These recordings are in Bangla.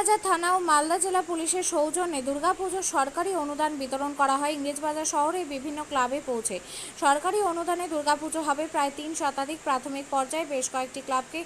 মালদা জেলা পুলিশের সৌজন্যে দুর্গাপুজোর সরকারি অনুদান বিতরণ করা হয়। ইংরেজবাজার শহরে বিভিন্ন ক্লাবে পৌঁছে। সরকারি অনুদানে দুর্গাপুজো হবে প্রায় তিন শতাধিক প্রাথমিক পর্যায়ে। বেশ কয়েকটি ক্লাবকে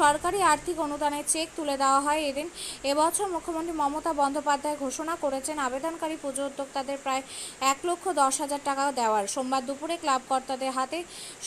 সরকারি আর্থিক অনুদানের চেক তুলে দেওয়া হয় এদিন। এবছর মুখ্যমন্ত্রী মমতা বন্দ্যোপাধ্যায় ঘোষণা করেছেন, আবেদনকারী পুজো উদ্যোক্তাদের প্রায় এক লক্ষ দশ হাজার টাকা দেওয়ার। সোমবার দুপুরে ক্লাব কর্তাদের হাতে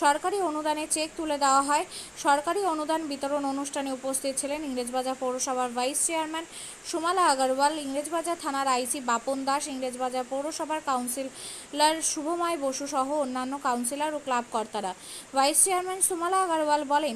সরকারি অনুদানের চেক তুলে দেওয়া হয়। সরকারি অনুদান বিতরণ অনুষ্ঠানে উপস্থিত ছিলেন ইংরেজবাজার পৌরসভার ভাইস চেয়ারম্যান সুমালা আগরওয়াল, ইংরেজবাজার থানার আইসি বাপন দাস, ইংরেজবাজার পৌরসভার কাউন্সিলর শুভময় বসু সহ অন্যান্য কাউন্সিলর ও ক্লাব কর্তারা। ভাইস চেয়ারম্যান সুমালা আগরওয়াল বলেন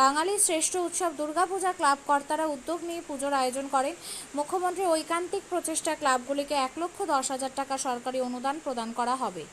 বাঙালির শ্রেষ্ঠ উৎসব দুর্গাপূজা ক্লাব কর্তারা উদ্যোগ নিয়ে পুজোর আয়োজন করেন। মুখ্যমন্ত্রী ঐকান্তিক প্রচেষ্টা ক্লাবগুলিকে এক লক্ষ দশ হাজার টাকা সরকারি অনুদান প্রদান করা হবে।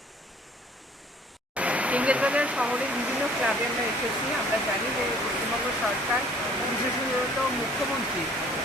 ইংরেজবাজার শহরের বিভিন্ন ক্লাবে আমরা এসেছি। আমরা জানি যে পশ্চিমবঙ্গ সরকার, বিশেষত মুখ্যমন্ত্রী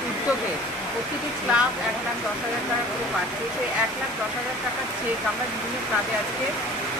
উদ্যোগে প্রতিটি ক্লাব এক লাখ দশ হাজার টাকা করে পাচ্ছে সেই এক লাখ দশ হাজার টাকার চেক আমরা বিভিন্ন ক্লাবে আজকে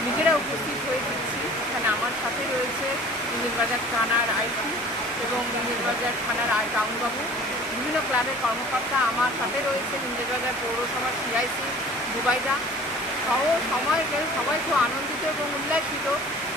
নিজেরা উপস্থিত হয়ে দিচ্ছি। এখানে আমার সাথে রয়েছে ইংরেজবাজার থানার আইসি এবং ইংরেজবাজার থানার আই টাউনবাবু বিভিন্ন ক্লাবের কর্মকর্তা আমার সাথে রয়েছে। ইংরেজবাজার পৌরসভার সিআইসি, দুবাইদা। সহ সময় সবাই আনন্দিত এবং উল্লাসিত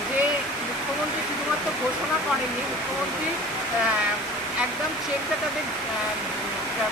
যে মুখ্যমন্ত্রী শুধুমাত্র ঘোষণা করেনি মুখ্যমন্ত্রী একদম চেকটা তাদের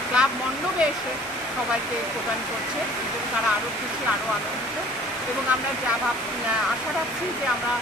ক্লাব মণ্ডপে এসে সবাইকে প্রদান করছে এবং তারা আরও খুশি আরও আনন্দিত এবং আমরা যা ভাব আশা রাখছি যে আমরা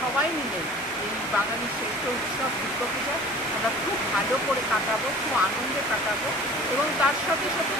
সবাই মিলে এই বাঙালির শ্রেষ্ঠ উৎসব দুর্গাপূজা আমরা খুব ভালো করে কাটাবো, খুব আনন্দে কাটাবো এবং তার সাথে সাথে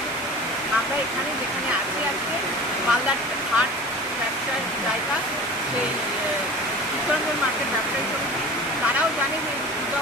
আমরা এখানে যেখানে আছি আজকে, মালদার হাট জায়গা সেই মার্কেট ব্যবসায়ী সমিতি তারাও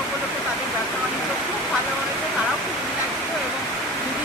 উপলক্ষে তাদের ব্যবসা বাণিজ্য খুব ভালো হয়েছে তারাও খুব উল্লাসিত এবং যদি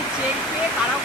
তারাও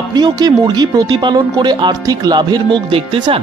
আপনিও কি মুরগি প্রতিপালন করে আর্থিক লাভের মুখ দেখতে চান?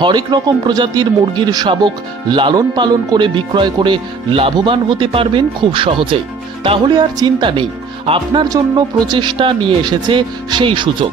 হরেক রকম প্রজাতির মুরগির শাবক লালন পালন করে বিক্রয় করে লাভবান হতে পারবেন খুব সহজেই। তাহলে আর চিন্তা নেই, আপনার জন্য প্রচেষ্টা নিয়ে এসেছে সেই সুযোগ।